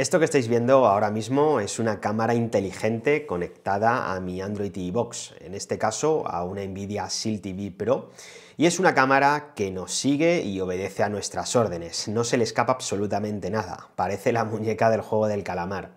Esto que estáis viendo ahora mismo es una cámara inteligente conectada a mi Android TV Box, en este caso a una Nvidia Shield TV Pro, y es una cámara que nos sigue y obedece a nuestras órdenes, no se le escapa absolutamente nada, parece la muñeca del juego del calamar.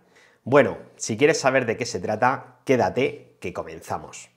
Bueno, si quieres saber de qué se trata, quédate que comenzamos.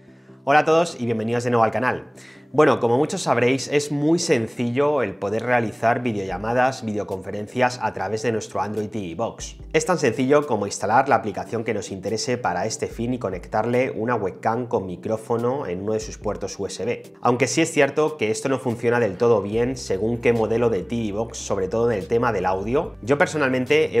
Hola a todos y bienvenidos de nuevo al canal. Bueno, como muchos sabréis, es muy sencillo el poder realizar videollamadas, videoconferencias a través de nuestro Android TV Box. Es tan sencillo como instalar la aplicación que nos interese para este fin y conectarle una webcam con micrófono en uno de sus puertos USB. Aunque sí es cierto que esto no funciona del todo bien según qué modelo de TV Box, sobre todo en el tema del audio. Yo personalmente he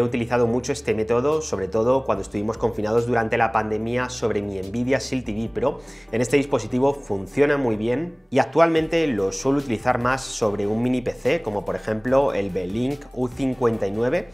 utilizado mucho este método, sobre todo cuando estuvimos confinados durante la pandemia sobre mi Nvidia Shield TV Pro. En este dispositivo funciona muy bien y actualmente lo suelo utilizar más sobre un mini PC, como por ejemplo el Belink U59,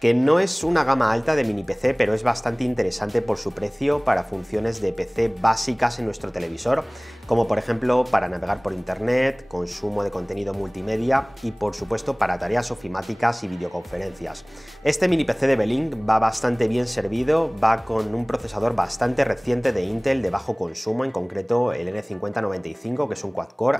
que no es una gama alta de mini PC, pero es bastante interesante por su precio para funciones de PC básicas en nuestro televisor, como por ejemplo para navegar por internet, consumo de contenido multimedia y por supuesto para tareas ofimáticas y videoconferencias. Este mini PC de Belink va bastante bien servido, va con un procesador bastante reciente de Intel de bajo consumo, en concreto el N5095, que es un quad-core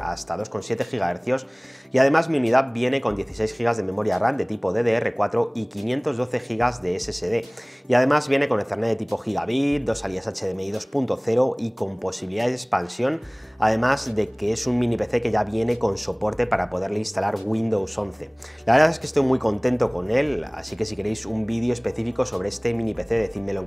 hasta 2,7 GHz, y además mi unidad viene con 16 GB de memoria RAM de tipo DDR4 y 500 12 GB de SSD. Y además viene con Ethernet de tipo gigabit, dos salidas HDMI 2.0 y con posibilidad de expansión, además de que es un mini PC que ya viene con soporte para poderle instalar Windows 11. La verdad es que estoy muy contento con él, así que si queréis un vídeo específico sobre este mini PC, decídmelo en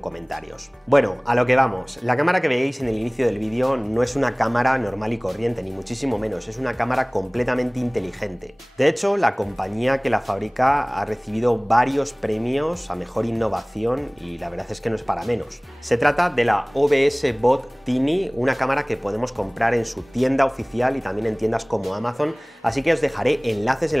comentarios. Bueno, a lo que vamos. La cámara que veis en el inicio del vídeo no es una cámara normal y corriente, ni muchísimo menos, es una cámara completamente inteligente. De hecho, la compañía que la fabrica ha recibido varios premios a mejor innovación y la verdad es que no es para menos. Se trata de la OBS Bot Tini, una cámara que podemos comprar en su tienda oficial y también en tiendas como Amazon, así que os dejaré enlaces en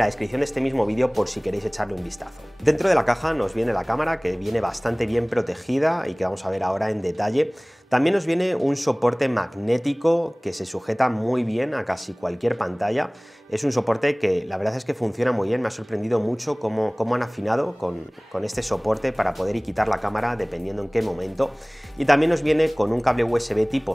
la descripción de este mismo vídeo por si queréis echarle un vistazo. Dentro de la caja nos viene la cámara que viene bastante bien protegida y que vamos a ver ahora en detalle. También nos viene un soporte magnético que se sujeta muy bien a casi cualquier pantalla. Es un soporte que la verdad es que funciona muy bien, me ha sorprendido mucho cómo, cómo han afinado con, con, este soporte para poder quitar la cámara dependiendo en qué momento. Y también nos viene con un cable USB tipo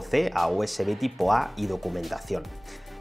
C a USB tipo A y documentación.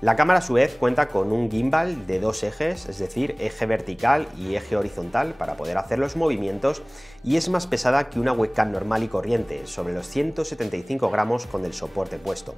La cámara a su vez cuenta con un gimbal de dos ejes, es decir, eje vertical y eje horizontal para poder hacer los movimientos y es más pesada que una webcam normal y corriente, sobre los 175 gramos con el soporte puesto.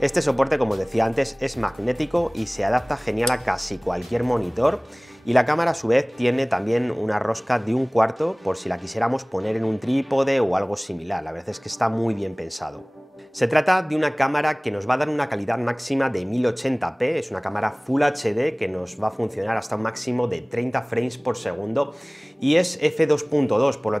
Este soporte, como os decía antes, es magnético y se adapta genial a casi cualquier monitor y la cámara a su vez tiene también una rosca de un cuarto por si la quisiéramos poner en un trípode o algo similar, la verdad es que está muy bien pensado. Se trata de una cámara que nos va a dar una calidad máxima de 1080p, es una cámara Full HD que nos va a funcionar hasta un máximo de 30 frames por segundo. Y es f2.2, por lo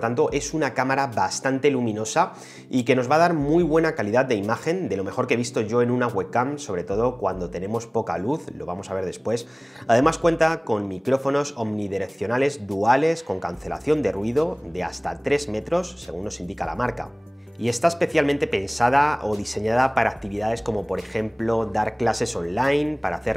tanto es una cámara bastante luminosa y que nos va a dar muy buena calidad de imagen, de lo mejor que he visto yo en una webcam, sobre todo cuando tenemos poca luz, lo vamos a ver después. Además cuenta con micrófonos omnidireccionales duales con cancelación de ruido de hasta 3 metros, según nos indica la marca y está especialmente pensada o diseñada para actividades como por ejemplo dar clases online, para hacer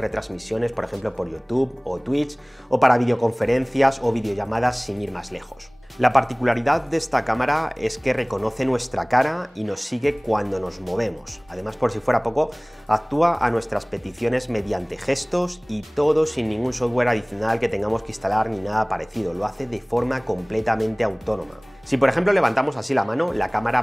retransmisiones por ejemplo por YouTube o Twitch o para videoconferencias o videollamadas sin ir más lejos. La particularidad de esta cámara es que reconoce nuestra cara y nos sigue cuando nos movemos. Además, por si fuera poco, actúa a nuestras peticiones mediante gestos y todo sin ningún software adicional que tengamos que instalar ni nada parecido. Lo hace de forma completamente autónoma. Si por ejemplo levantamos así la mano, la cámara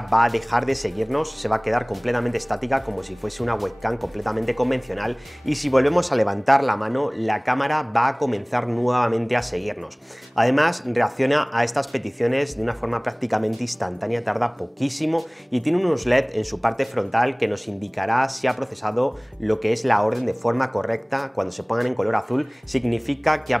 va a dejar de seguirnos, se va a quedar completamente estática como si fuese una webcam completamente convencional y si volvemos a levantar la mano, la cámara va a comenzar nuevamente a seguirnos. Además, reacciona a estas peticiones de una forma prácticamente instantánea, tarda poquísimo y tiene unos LED en su parte frontal que nos indicará si ha procesado lo que es la orden de forma correcta. Cuando se pongan en color azul, significa que ha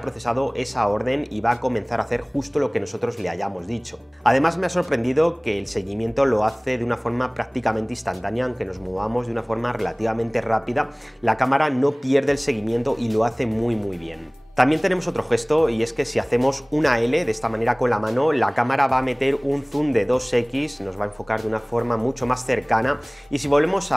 procesado esa orden y va a comenzar a hacer justo lo que nosotros le hayamos dicho. Además me ha sorprendido que el seguimiento lo hace de una forma prácticamente instantánea, aunque nos movamos de una forma relativamente rápida, la cámara no pierde el seguimiento y lo hace muy muy bien. También tenemos otro gesto y es que si hacemos una L de esta manera con la mano, la cámara va a meter un zoom de 2x, nos va a enfocar de una forma mucho más cercana y si volvemos a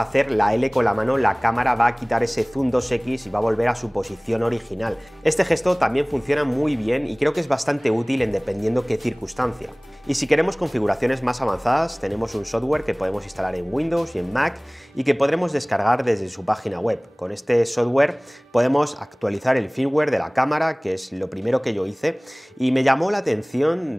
hacer la L con la mano, la cámara va a quitar ese zoom 2x y va a volver a su posición original. Este gesto también funciona muy bien y creo que es bastante útil en dependiendo qué circunstancia. Y si queremos configuraciones más avanzadas, tenemos un software que podemos instalar en Windows y en Mac y que podremos descargar desde su página web. Con este software podemos actualizar el firmware de la cámara, que es lo primero que yo hice, y me llamó la atención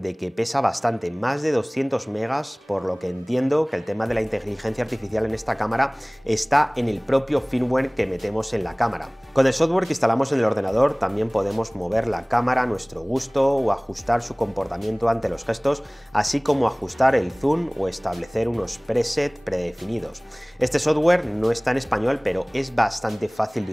de que pesa bastante, más de 200 megas, por lo que entiendo que el tema de la inteligencia artificial en esta cámara está en el propio firmware que metemos en la cámara. Con el software que instalamos en el ordenador también podemos mover la cámara a nuestro gusto o ajustar su comportamiento ante los gestos, así como ajustar el zoom o establecer unos presets predefinidos. Este software no está en español, pero es bastante fácil de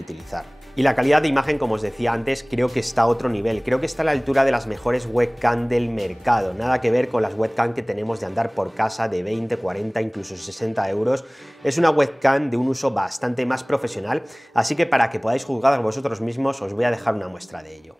utilizar. Y la calidad de imagen, como os decía antes, creo que está a otro nivel. Creo que está a la altura de las mejores webcam del mercado. Nada que ver con las webcam que tenemos de andar por casa de 20, 40, incluso 60 euros. Es una webcam de un uso bastante más profesional, así que para que podáis juzgar vosotros mismos os voy a dejar una muestra de ello.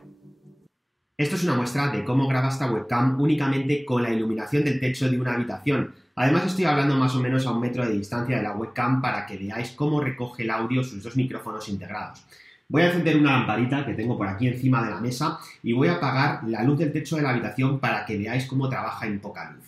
Esto es una muestra de cómo graba esta webcam únicamente con la iluminación del techo de una habitación. Además estoy hablando más o menos a un metro de distancia de la webcam para que veáis cómo recoge el audio sus dos micrófonos integrados. Voy a encender una lamparita que tengo por aquí encima de la mesa y voy a apagar la luz del techo de la habitación para que veáis cómo trabaja en poca luz.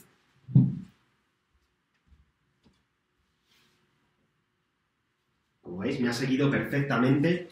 Como veis me ha seguido perfectamente,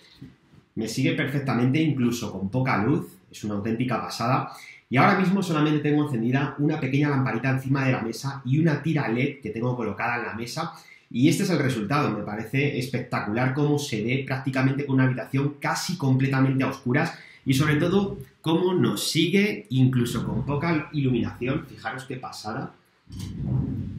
me sigue perfectamente incluso con poca luz es una auténtica pasada. Y ahora mismo solamente tengo encendida una pequeña lamparita encima de la mesa y una tira LED que tengo colocada en la mesa. Y este es el resultado, me parece espectacular cómo se ve prácticamente con una habitación casi completamente a oscuras y sobre todo cómo nos sigue incluso con poca iluminación. Fijaros qué pasada.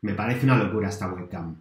Me parece una locura esta webcam.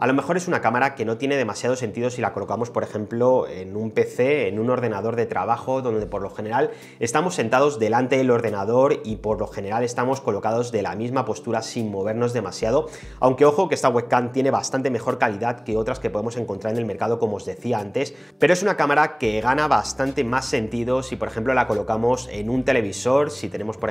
A lo mejor es una cámara que no tiene demasiado sentido si la colocamos, por ejemplo, en un PC, en un ordenador de trabajo, donde por lo general estamos sentados delante del ordenador y por lo general estamos colocados de la misma postura sin movernos demasiado, aunque ojo que esta webcam tiene bastante mejor calidad que otras que podemos encontrar en el mercado, como os decía antes, pero es una cámara que gana bastante más sentido si, por ejemplo, la colocamos en un televisor, si tenemos, por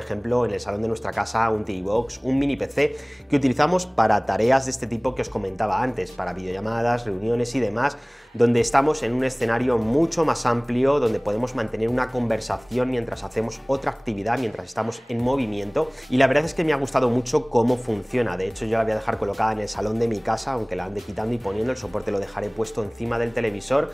ejemplo, en el salón de nuestra casa un TV Box, un mini PC que utilizamos para tareas de este tipo que os comentaba antes para videollamadas, reuniones y demás, donde estamos en un escenario mucho más amplio, donde podemos mantener una conversación mientras hacemos otra actividad, mientras estamos en movimiento. Y la verdad es que me ha gustado mucho cómo funciona. De hecho, yo la voy a dejar colocada en el salón de mi casa, aunque la ande quitando y poniendo. El soporte lo dejaré puesto encima del televisor.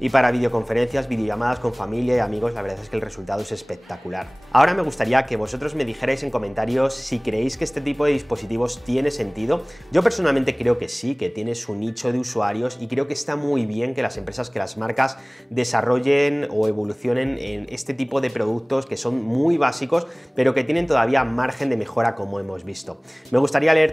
Y para videoconferencias, videollamadas con familia y amigos, la verdad es que el resultado es espectacular. Ahora me gustaría que vosotros me dijerais en comentarios si creéis que este tipo de dispositivos tiene sentido. Yo personalmente creo que sí, que tiene su nicho de usuarios y creo que está muy bien que las empresas, que las marcas desarrollen o evolucionen en este tipo de productos que son muy básicos, pero que tienen todavía margen de mejora como hemos visto. Me gustaría leer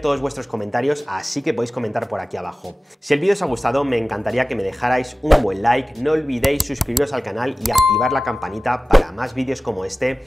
todos vuestros comentarios, así que podéis comentar por aquí abajo. Si el vídeo os ha gustado, me encantaría que me dejarais un buen like, no olvidéis suscribiros al canal y activar la campanita para más vídeos como este.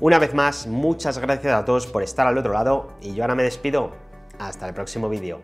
Una vez más, muchas gracias a todos por estar al otro lado y yo ahora me despido. Hasta el próximo vídeo.